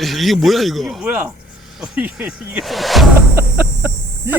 이게 뭐야 이게 이거? 뭐야? 어, 이게 이게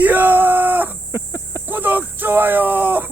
이야 구독 좋아요.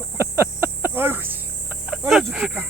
아이고 좋겠다.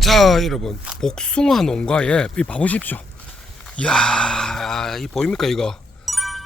자 여러분 복숭아 농가에 이 봐보십시오. 이야 이 보입니까 이거?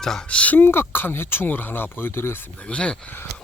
자 심각한 해충을 하나 보여드리겠습니다. 요새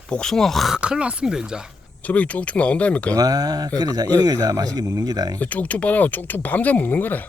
복숭아 확 큰일 났습니다 이제. 저벽이 쭉쭉 나온다니까. 와 그래 자 이런 거자 맛있게 먹는 기다 쭉쭉 빨아 쭉쭉 밤새 먹는 거래.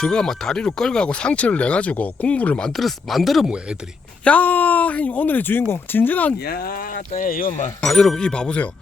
저거 막 다리로 끌고 상체를 내 가지고 국물을 만들어 만들어 모여 애들이. 야 오늘의 주인공 진정한. 야 따야 이거 막아 여러분 이 봐보세요.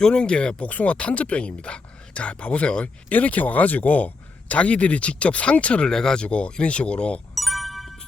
요런 게 복숭아 탄저병입니다. 자 봐보세요. 이렇게 와가지고 자기들이 직접 상처를 내 가지고 이런 식으로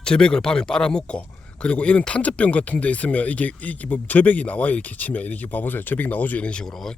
재백을 밤에 빨아먹고 그리고 이런 탄저병 같은 데 있으면 이게 이게 뭐 저백이 나와요 이렇게 치면 이렇게 봐보세요 저백이 나오죠 이런 식으로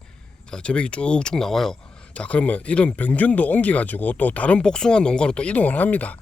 자 저백이 쭉쭉 나와요 자 그러면 이런 병균도 옮겨가지고 또 다른 복숭아 농가로 또 이동을 합니다.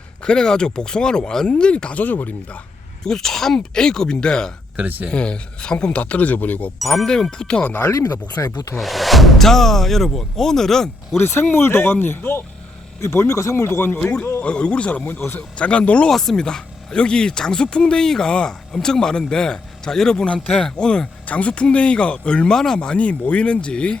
그래가지고 복숭아를 완전히 다 젖어버립니다. 이것도 참 A급인데. 그렇지. 예, 상품 다 떨어져 버리고 밤 되면 부터가 난립니다 복숭아에 붙어가지고. 자 여러분 오늘은 우리 생물 도감님. 너이 보입니까 생물 도감님? 얼굴이 아이고. 어, 얼굴이 잘안 보이는데 어서- 잠깐 놀러 왔습니다. 여기 장수풍뎅이가 엄청 많은데 자 여러분한테 오늘 장수풍뎅이가 얼마나 많이 모이는지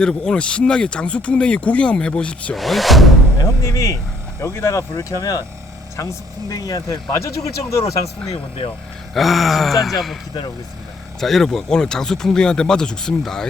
여러분 오늘 신나게 장수풍뎅이 구경 한번 해보십시오. 네, 형님이 여기다가 불을 켜면 장수풍뎅이한테 맞아 죽을 정도로 장수풍뎅이 온대요. 아, 진짜인지 한번 기다려 보겠습니다. 자 여러분 오늘 장수풍뎅이한테 맞아 죽습니다. 아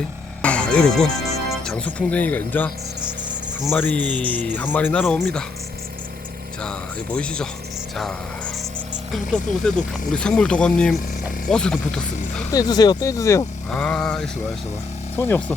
여러분 장수풍뎅이가 이제 한 마리 한 마리 날아옵니다. 자 여기 보이시죠? 자 붙었어 옷에도 우리 생물 도감님 옷에도 붙었습니다. 떼주세요 떼주세요. 아 있어봐 있어봐. 손이 없어.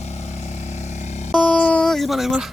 아 이봐라 이봐라.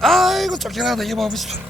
아이고 쫓겨나다. 이거 봐보십시오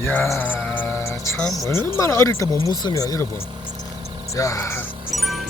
이야 참 얼마나 어릴 때 못 묻으면 여러분. 야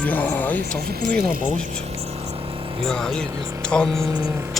이야 이 장수풍뎅이 한번 봐보십시오 이야 이짠짠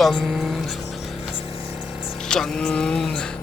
짠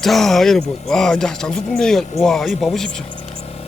자 여러분 와 이제 장수풍뎅이가 와 이거 봐보십시오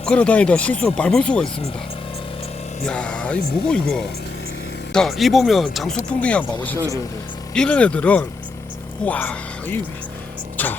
걸어다니다 실수로 밟을 수가 있습니다 이야 이 뭐고 이거 자, 이 보면 장수풍뎅이 한번 봐보십시오. 이런 애들은 와, 이, 자,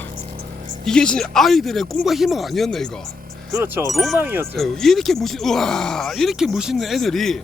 이게 진짜 아이들의 꿈과 희망 아니었나 이거? 그렇죠 로망이었어요. 이렇게 멋있, 와, 이렇게 멋있는 애들이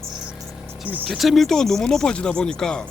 지금 개체 밀도가 너무 높아지다 보니까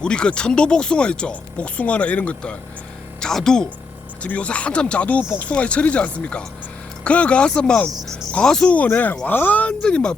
우리 그 천도 복숭아 있죠? 복숭아나 이런 것들, 자두, 지금 요새 한참 자두 복숭아에 철이지 않습니까? 그 가서 막 과수원에 완전히 막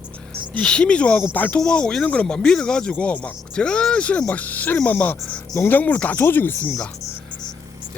이 힘이 좋아하고 발톱하고 이런 거를 막 밀어가지고 막 저실에 막 실에 막, 막 농작물을 다 조지고 있습니다.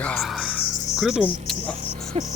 야, 그래도 아,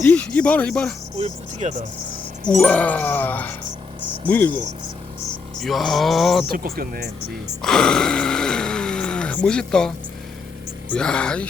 이, 이 봐라, 이 봐라. 오이 특이하다. 우와, 뭐야 이거? 이야, 엄청 꺾였네 우리. 아, 멋있다. 야, 이,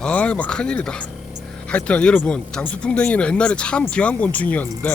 아, 막 큰일이다. 하여튼 여러분, 장수풍뎅이는 옛날에 참 귀한 곤충이었는데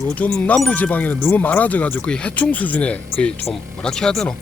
요즘 남부 지방에는 너무 많아져 가지고 거의 해충 수준에 거의 좀 뭐라 해야 되노?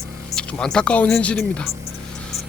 좀 안타까운 현실입니다.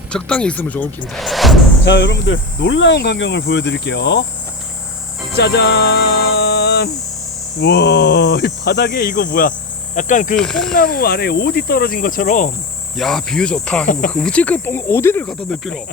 적당히 있으면 좋을 낀데. 자 여러분들 놀라운 광경을 보여드릴게요. 짜잔. 우와 이 바닥에 이거 뭐야? 약간 그 뽕나무 아래 오디 떨어진 것처럼. 야, 비유 좋다. 그 우찌 그똥 어디를 갖다 넣기로?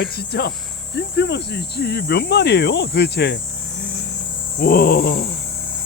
아 진짜. 빈틈없이 이몇 마리예요 도대체? 와.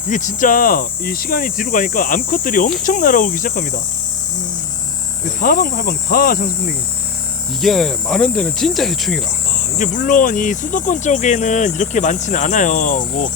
이게 진짜 이 시간이 뒤로 가니까 암컷들이 엄청 날아오기 시작합니다. 사방팔방 다 장수풍뎅이. 이게 많은 데는 진짜 해충이라. 아, 이게 물론 이 수도권 쪽에는 이렇게 많지는 않아요. 뭐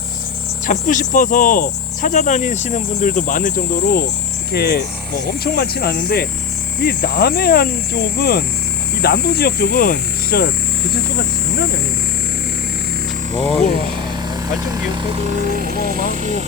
잡고 싶어서 찾아다니시는 분들도 많을 정도로 이렇게 뭐 엄청 많지는 않은데 이 남해안 쪽은 이 남부 지역 쪽은 진짜 그 질수가 장난이 아니에요 와, 우와, 발전 기억도도 어마어마하고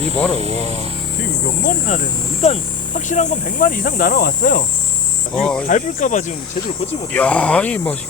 이, 이 봐라, 와. 지금 몇 마리나 되는 거 일단 확실한 건 100마리 이상 날아왔어요 이거 아, 밟을까봐 지금 제대로 걷지 못해 야, 이 맛이.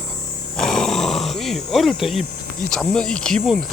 아, 이 어릴 때 이 이 잡는 이 기분.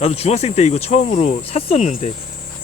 나도 중학생 때 이거 처음으로 샀었는데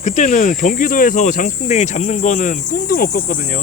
그때는 경기도에서 장수풍뎅이 잡는 거는 꿈도 못 꿨거든요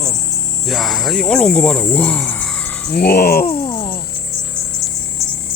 야, 이 올라온 거 봐라. 와. 우와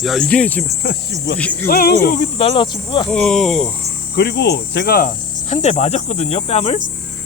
야, 이게 지금 이 뭐야 이- 이거, 아 여기 어. 여기 날라왔지 뭐야 어. 그리고 제가 한 대 맞았거든요 뺨을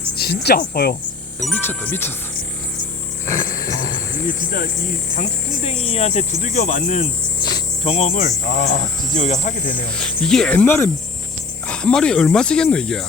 진짜 아파요 미쳤다, 미쳤어. 이게 진짜 이 장수풍뎅이한테 두들겨 맞는 경험을 아 드디어 하게 되네요. 이게 옛날에 한 마리에 얼마씩했노 이게?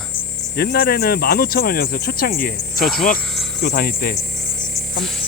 옛날에는 15,000원이었어요 초창기에 저 중학교 다닐 때 한,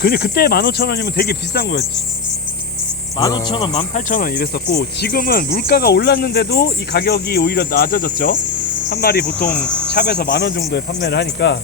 근데 그때 15,000원이면 되게 비싼 거였지. 15,000원, 18,000원 이랬었고 지금은 물가가 올랐는데도 이 가격이 오히려 낮아졌죠. 한 마리 보통 샵에서 만 원 정도에 판매를 하니까.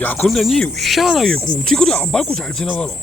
야 근데 니 희한하게 그 어찌 그리 안 밟고 잘 지나가노?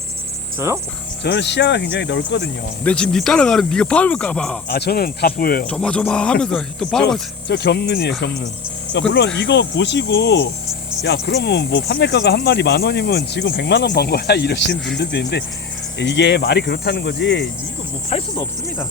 저요? 저는 시야가 굉장히 넓거든요. 내 지금 니 따라가는 니가 밟을까봐. 아 저는 다 보여요. 조마조마 하면서 또 밟아. 저 겸눈이에요 겸눈. 그러니까 물론 이거 보시고 야 그러면 뭐 판매가가 한 마리 만 원이면 지금 백만 원 번 거야 이러시는 분들도 있는데 이게 말이 그렇다는 거지 이거 뭐 팔 수도 없습니다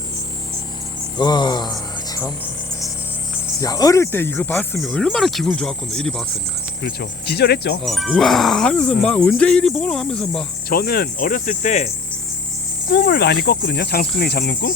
와 참. 야 어릴 때 이거 봤으면 얼마나 기분 좋았겠노 이리 봤으면. 그렇죠 기절했죠 어. 우와 하면서 막 언제 이리 보노 하면서 막. 저는 어렸을 때 꿈을 많이 꿨거든요 장수풍뎅이 잡는 꿈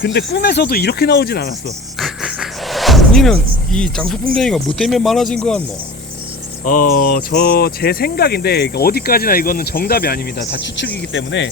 근데 꿈에서도 이렇게 나오진 않았어 니는 이 장수풍뎅이가 뭐 때문에 많아진 거 같노? 어, 저 제 생각인데 어디까지나 이거는 정답이 아닙니다. 다 추측이기 때문에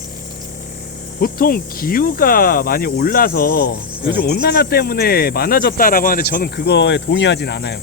보통 기후가 많이 올라서 요즘 온난화 때문에 많아졌다라고 하는데 저는 그거에 동의하진 않아요.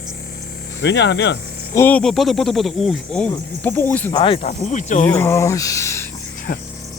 왜냐하면 어, 뭐 받아 받아 받아. 오, 어, 뽀뽀고 있어. 아, 다 보고 있죠. 이야, 씨.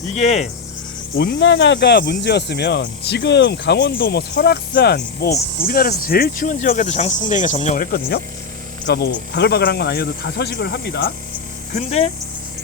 이게 온난화가 문제였으면 지금 강원도 뭐 설악산 뭐 우리나라에서 제일 추운 지역에도 장수풍뎅이가 점령을 했거든요. 그러니까 뭐 바글바글한 건 아니어도 다 서식을 합니다. 근데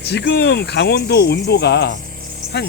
지금 강원도 온도가 한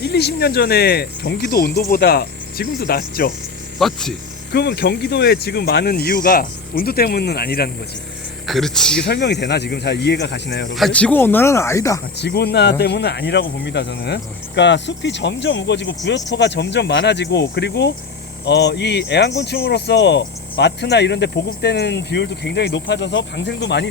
1, 20년 전에 경기도 온도보다 지금도 낮죠. 맞지? 그러면 경기도에 지금 많은 이유가 온도 때문은 아니라는 거지. 이게 그렇지. 설명이 되나 지금 잘 이해가 가시나요, 여러분? 아, 지구 온난화는 아니다. 아, 지구온난화 어? 때문은 아니라고 봅니다 저는 그러니까 숲이 점점 우거지고 부요토가 점점 많아지고 그리고 어, 이 애완곤충으로서 마트나 이런 데 보급되는 비율도 굉장히 높아져서 방생도 많이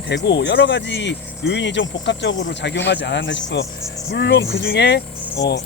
되고 여러 가지 요인이 좀 복합적으로 작용하지 않았나 싶어요 물론 그 중에 어,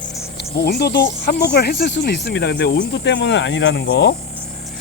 뭐 온도도 한몫을 했을 수는 있습니다 근데 온도 때문은 아니라는 거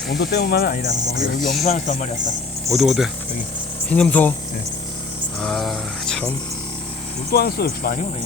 온도 때문만은 아니라는 거 여기 염산했단 말이야 아까 어디 어디? 여기. 흰염소. 네. 아, 참. 안 써요 많이 오네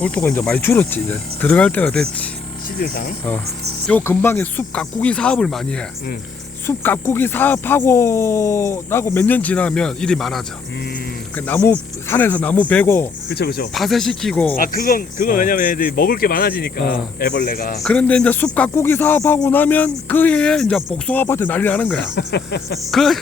올토가 이제 많이 줄었지 이제 들어갈 때가 됐지. 시즌상 어. 요 근방에 숲 가꾸기 사업을 많이 해. 응. 숲 가꾸기 사업하고 나고 몇 년 지나면 일이 많아져. 음. 그 나무 산에서 나무 베고 그쵸 그쵸 파쇄시키고 아 그건 그건 어. 왜냐면 애들이 먹을 게 많아지니까 어. 애벌레가 그런데 이제 숲 가꾸기 사업하고 나면 그 해에 이제 복숭아 아파트 난리 나는 거야. 그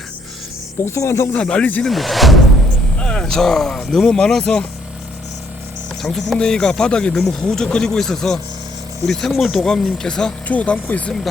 복숭아 농사 난리 지는 거야. 자, 너무 많아서 장수풍뎅이가 바닥에 너무 후적거리고 있어서 우리 생물 도감님께서 주워 담고 있습니다.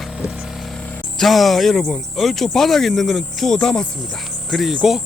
자, 여러분, 얼추 바닥에 있는 거는 주워 담았습니다. 그리고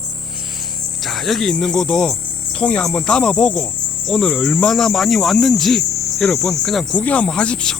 자, 여기 있는 것도 통에 한번 담아보고 오늘 얼마나 많이 왔는지 여러분 그냥 구경 한번 하십시오.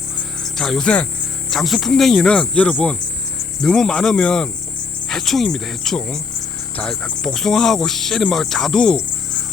자, 요새 장수풍뎅이는 여러분 너무 많으면 해충입니다. 해충. 자, 복숭아하고 씨리 막 자두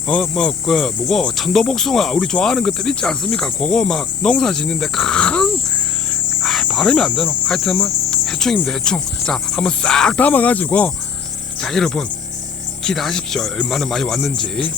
어 뭐 그 뭐고 천도복숭아 우리 좋아하는 것들 있지 않습니까? 그거 막 농사 짓는데 큰 아, 발음이 안 되노. 하여튼 뭐 해충입니다. 해충. 자, 한번 싹 담아가지고 자 여러분 기대하십시오. 얼마나 많이 왔는지.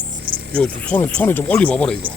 요 손에 손에 좀 올려 봐봐라 이거.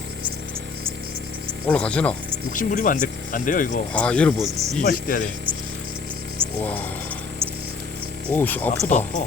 올라가시나? 욕심 부리면 안, 돼, 안 돼요 이거 아 여러분 이한 마씩 떼야 돼 와. 오우씨 아프다. 아파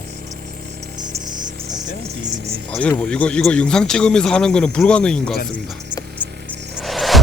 아 여러분 이거 이거 영상 찍으면서 하는 거는 불가능인 것 같습니다.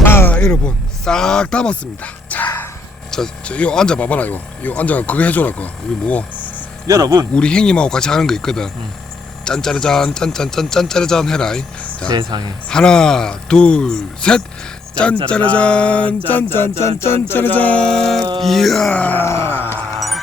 아 여러분 싹 담았습니다. 자, 저저 이거 앉아 봐봐라 이거. 이거 앉아 그거 해줘라 그거. 우리 뭐. 여러분. 우리 형님하고 같이 하는 거 있거든. 음. 짠짜르잔 짠짠짠 짠짜르잔 해라. 자. 세상에. 하나 둘 셋. 짠짜라잔, 짠짜라잔 짠짠짠 짠짜라잔. 이야.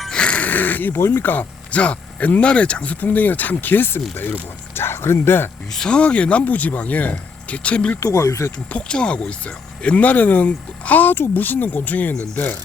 이 보입니까? 자 옛날에 장수풍뎅이는 참 귀했습니다 여러분. 자 그런데 이상하게 남부지방에 개체 밀도가 요새 좀 폭증하고 있어요. 옛날에는 아주 멋있는 곤충이었는데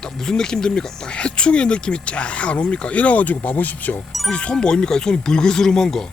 딱 무슨 느낌 듭니까? 딱 해충의 느낌이 쫙 안 옵니까? 이래가지고 봐보십시오. 우리 손 보입니까? 이 손이 불그스름한 거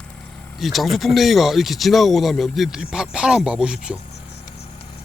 이 장수풍뎅이가 이렇게 지나가고 나면 이, 이 파, 팔 한번 봐보십시오.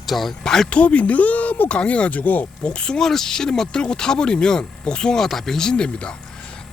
자 발톱이 너무 강해가지고 복숭아를 씨름만 들고 타버리면 복숭아가 다 변신됩니다.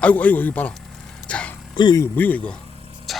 아이고 아이고 이거 봐라. 자 이거 이거 뭐 이거 이거. 자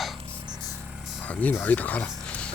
아니는 아니다 가라.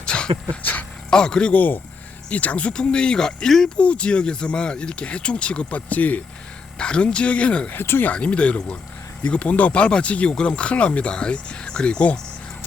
자 자 아 그리고 이 장수풍뎅이가 일부 지역에서만 이렇게 해충 취급받지 다른 지역에는 해충이 아닙니다 여러분. 이거 본다고 밟아지기고 그러면 큰일 납니다. 그리고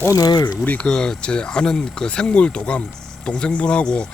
오늘 우리 그 제 아는 그 생물 도감 동생분하고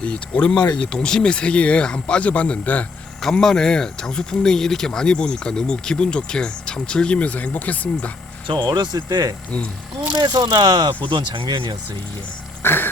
이 오랜만에 이 동심의 세계에 한 빠져봤는데 간만에 장수풍뎅이 이렇게 많이 보니까 너무 기분 좋게 참 즐기면서 행복했습니다. 저 어렸을 때 음, 꿈에서나 보던 장면이었어요 이게.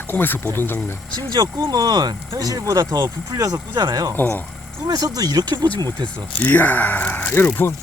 꿈에서 보던 장면. 심지어 꿈은 현실보다 더 부풀려서 꾸잖아요. 어. 꿈에서도 이렇게 보진 못했어. 이야 여러분.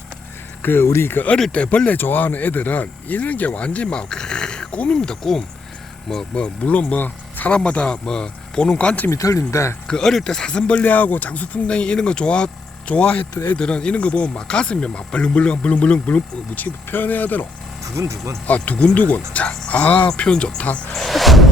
그 우리 그 어릴 때 벌레 좋아하는 애들은 이런 게 완전 막 크, 꿈입니다 꿈. 뭐 뭐 물론 뭐 사람마다 뭐 보는 관점이 틀린데 그 어릴 때 사슴벌레하고 장수풍뎅이 이런 거 좋아 좋아했던 애들은 이런 거 보면 막 가슴이 막 벌렁벌렁 벌렁벌렁 벌렁 뭐지? 표현해야 되노 두근두근. 아 두근두근 자 아 표현 좋다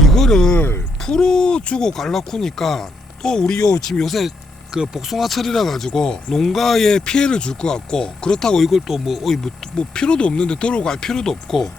이거를 풀어주고 갈라쿠니까 또 우리 요 지금 요새 그 복숭아 철이라 가지고 농가에 피해를 줄 것 같고 그렇다고 이걸 또뭐 어이 뭐, 뭐 필요도 없는데 들어갈 필요도 없고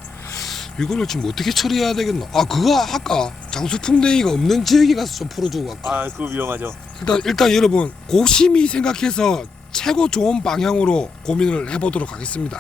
이거를 지금 어떻게 처리해야 되겠노 아 그거 아까 장수풍뎅이가 없는 지역에 가서 좀 풀어주고 갈까 아 그거 위험하죠. 일단 일단 여러분 고심히 생각해서 최고 좋은 방향으로 고민을 해보도록 하겠습니다.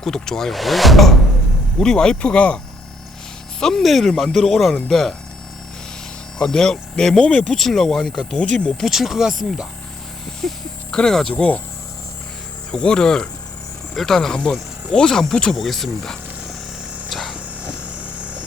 구독 좋아요. 아, 우리 와이프가 썸네일을 만들어 오라는데 아, 내, 내 몸에 붙이려고 하니까 도저히 못 붙일 것 같습니다. 그래가지고 요거를 일단은 한번 옷에 한번 붙여보겠습니다. 자,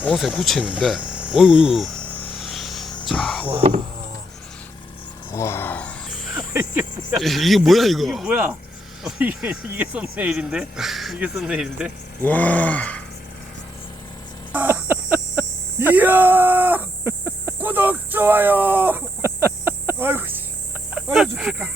옷에 붙이는데 어이구, 자, 와. 이게 뭐야 이게 이거? 뭐야? 어, 이게 이게 썸네일인데? 이게 썸네일인데? 와. 이야. 구독 좋아요. 아이고 씨. 아이고 좋겠다.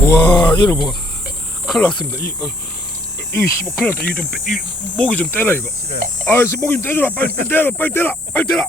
와 여러분 큰일 났습니다. 이 어, 이 씨발 큰일 났다. 이 좀 이, 목이 좀 떼라 이거. 싫어요. 아, 씨, 목이 좀 떼줘라. 빨리 떼라. 빨리 떼라. 빨리 떼라.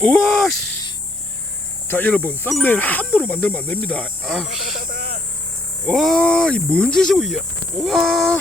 우와 씨. 자 여러분 썸네일 함부로 만들면 안 됩니다. 아, 와, 이 뭔 짓이고 이게. 와.